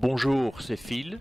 Bonjour, c'est Phil.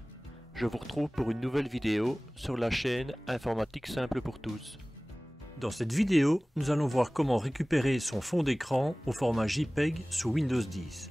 Je vous retrouve pour une nouvelle vidéo sur la chaîne Informatique Simple pour tous. Dans cette vidéo, nous allons voir comment récupérer son fond d'écran au format JPEG sous Windows 10.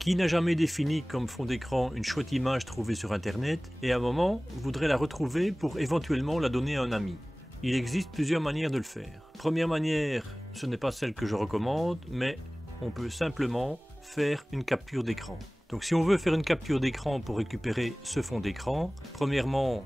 Qui n'a jamais défini comme fond d'écran une chouette image trouvée sur internet et à un moment voudrait la retrouver pour éventuellement la donner à un ami Il existe plusieurs manières de le faire. Première manière, ce n'est pas celle que je recommande, mais on peut simplement faire une capture d'écran. Donc si on veut faire une capture d'écran pour récupérer ce fond d'écran, premièrement,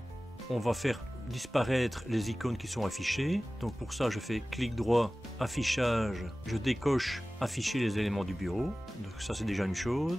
on va faire disparaître les icônes qui sont affichées. Donc pour ça, je fais clic droit, affichage, je décoche afficher les éléments du bureau. Donc ça, c'est déjà une chose.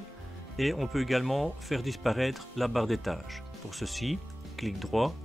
Et on peut également faire disparaître la barre d'étage. Pour ceci, clic droit,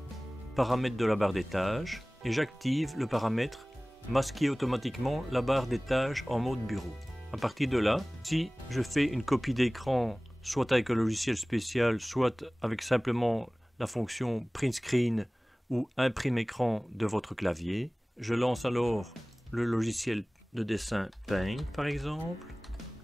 paramètres de la barre d'étage, et j'active le paramètre masquer automatiquement la barre d'étage en mode bureau. À partir de là, si je fais une copie d'écran, soit avec un logiciel spécial, soit avec simplement la fonction print screen ou imprime écran de votre clavier, je lance alors le logiciel de dessin Paint par exemple,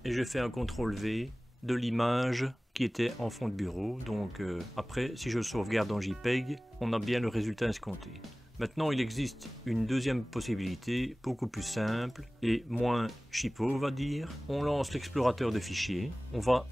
et je fais un CTRL V de l'image qui était en fond de bureau. Donc euh, après, si je sauvegarde en JPEG, on a bien le résultat escompté. Maintenant, il existe une deuxième possibilité, beaucoup plus simple et moins cheapo, on va dire. On lance l'explorateur de fichiers, on va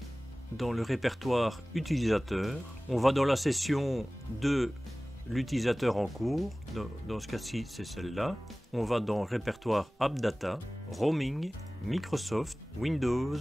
dans le répertoire utilisateur, on va dans la session de l'utilisateur en cours, dans, ce cas-ci c'est celle-là, on va dans répertoire AppData, Roaming, Microsoft, Windows,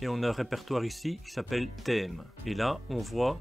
et on a un répertoire ici qui s'appelle Thème. Et là, on voit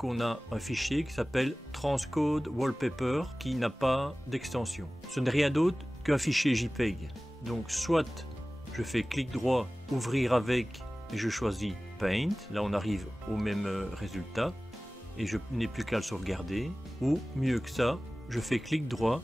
qu'on a un fichier qui s'appelle transcode wallpaper qui n'a pas d'extension. Ce n'est rien d'autre qu'un fichier JPEG. Donc soit je fais clic droit, ouvrir avec et je choisis Paint. Là on arrive au même euh, résultat et je n'ai plus qu'à le sauvegarder. Ou mieux que ça, je fais clic droit,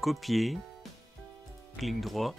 copier, clic droit,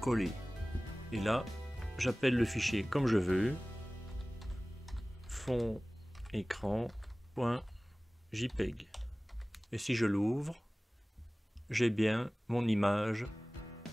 coller. Et là, j'appelle le fichier comme je veux. Fond écran.jpeg. Et si je l'ouvre, j'ai bien mon image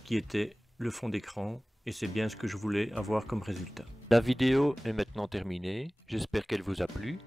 qui était le fond d'écran et c'est bien ce que je voulais avoir comme résultat. La vidéo est maintenant terminée, j'espère qu'elle vous a plu.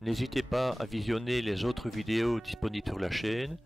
N'hésitez pas à visionner les autres vidéos disponibles sur la chaîne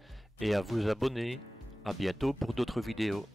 et à vous abonner. A bientôt pour d'autres vidéos.